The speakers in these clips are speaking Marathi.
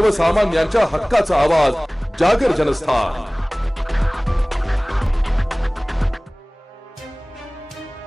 सर्वसामान्यांच्या हक्काचा आवाज जागर जनस्थान.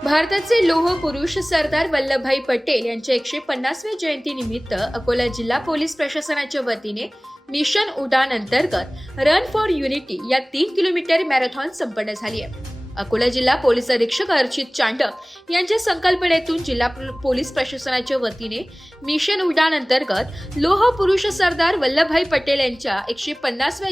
भारताचे लोह पुरुष सरदार वल्लभभाई पटेल यांच्या एकशे पन्नासव्या जयंती निमित्त अकोला जिल्हा पोलीस प्रशासनाच्या वतीने मिशन उडान अंतर्गत रन फॉर युनिटी या तीन किलोमीटर मॅरेथॉन संपन्न झाली आहे. अकोला जिल्हा पोलीस अधीक्षक अर्चित चांडक यांच्या संकल्पनेतून जिल्हा पोलीस प्रशासनाच्या वतीने मिशन उडान अंतर्गत लोह पुरुष सरदार वल्लभभाई पटेल यांच्या एकशे पन्नासव्या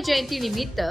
जयंती निमित्त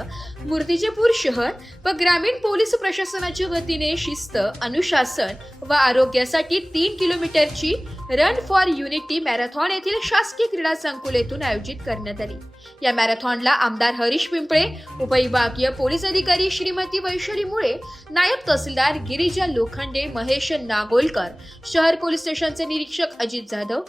मूर्तिजापूर शहर व ग्रामीण पोलीस प्रशासनाच्या वतीने शिस्त अनुशासन व आरोग्यासाठी तीन किलोमीटरची रन फॉर युनिटी मॅरेथॉन येथील शासकीय क्रीडा संकुल येथून आयोजित करण्यात आली. या मॅरेथॉनला आमदार हरीश पिंपळे उपविभागीय पोलीस अधिकारी श्रीमती वैशाली मुळे नायब तहसीलदार गिरिजा लोखंडे महेश नागोलकर शहर पोलीस स्टेशनचे निरीक्षक अजित जाधव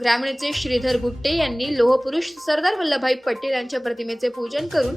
ग्रामीणचे श्रीधर गुट्टे यांनी लोहपुरुष सरदार वल्लभभाई पटेल यांच्या प्रतिमेचे पूजन करून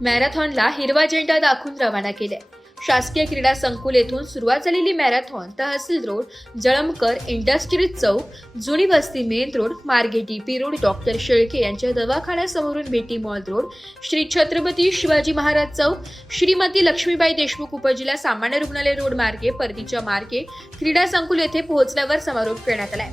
मॅरेथॉनला हिरवा झेंडा दाखवून रवाना केले. शासकीय क्रीडा संकुल येथून सुरुवात झालेली मॅरेथॉन तहसील रोड जळमकर इंडस्ट्रीज चौक जुनी वस्ती मेन रोड मार्गेटी डीपी रोड डॉक्टर शेळके यांच्या दवाखान्यासमोरून बेटी मॉल रोड श्री छत्रपती शिवाजी महाराज चौक श्रीमती लक्ष्मीबाई देशमुख उपजिल्हा सामान्य रुग्णालय रोड मार्गे परतीच्या मार्गे क्रीडा संकुल येथे पोहोचल्यावर समारोप करण्यात आलाय.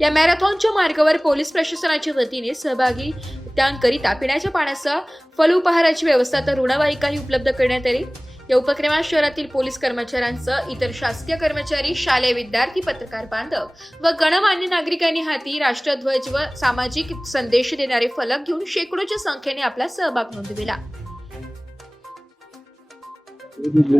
या मॅरेथॉनच्या मार्गावर पोलीस प्रशासनाच्या वतीने सहभागी त्यांकरिता पिण्याच्या पाण्याचा फल उपहाराची व्यवस्था तर रुग्णवाहिकाही उपलब्ध करण्यात आली. या उपक्रमात शहरातील पोलीस कर्मचाऱ्यांसह इतर शासकीय कर्मचारी शालेय विद्यार्थी पत्रकार बांधव व गणमान्य नागरिकांनी हाती राष्ट्रध्वज व सामाजिक संदेश देणारे फलक घेऊन शेकडोच्या संख्येने आपला सहभाग नोंदविला.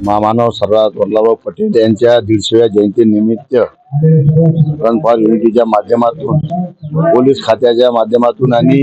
महामानव सरदार वल्लभभाई पटेल यांच्या दीडशेव्या जयंतीनिमित्त रन फॉर युनिटीच्या माध्यमातून पोलीस खात्याच्या माध्यमातून आणि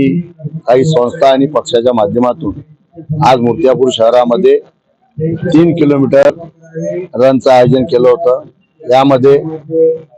काही संस्था आणि पक्षाच्या माध्यमातून आज मूर्तिजापूर शहरामध्ये तीन किलोमीटर रनचं आयोजन केलं होतं. यामध्ये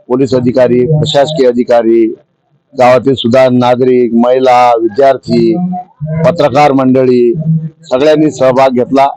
पोलीस अधिकारी प्रशासकीय अधिकारी गावातील सुधार नागरिक महिला विद्यार्थी पत्रकार मंडळी सगळ्यांनी सहभाग घेतला.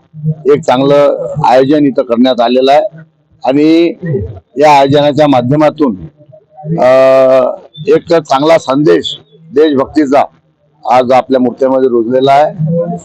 एक चांगलं आयोजन इथं करण्यात आलेलं आहे. आणि या आयोजनाच्या माध्यमातून एक चांगला संदेश देशभक्तीचा आज आपल्या मूर्त्यामध्ये रुजलेला आहे.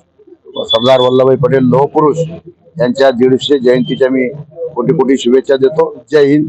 सरदार वल्लभभाई पटेल लोहपुरुष यांच्या दीडशे जयंतीच्या मी कोटी कोटी शुभेच्छा देतो. जय हिंद.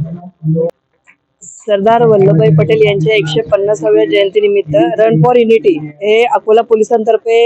सरदार वल्लभभाई पटेल यांच्या एकशे पन्नासाव्या जयंतीनिमित्त रन फॉर युनिटी हे अकोला पोलिसांतर्फे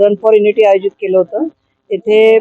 रन फॉर युनिटी आयोजित केलं होतं. येथे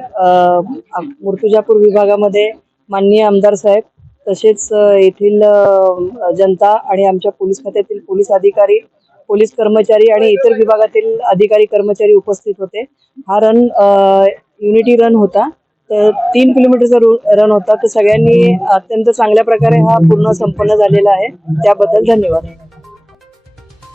मुर्तुजापूर विभागामध्ये माननीय आमदार साहेब तसेच येथील जनता आणि आमच्या पोलीस खात्यातील पोलीस अधिकारी पोलीस कर्मचारी आणि इतर विभागातील अधिकारी कर्मचारी उपस्थित होते. हा रन युनिटी रन होता. तर तीन किलोमीटरचा रन होता. तर सगळ्यांनी अत्यंत चांगल्या प्रकारे हा पूर्ण संपन्न झालेला आहे. त्याबद्दल धन्यवाद.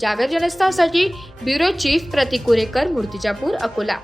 जागर जनस्थासाठी ब्युरो चीफ प्रतिकुरेकर मूर्तिजापूर अकोला.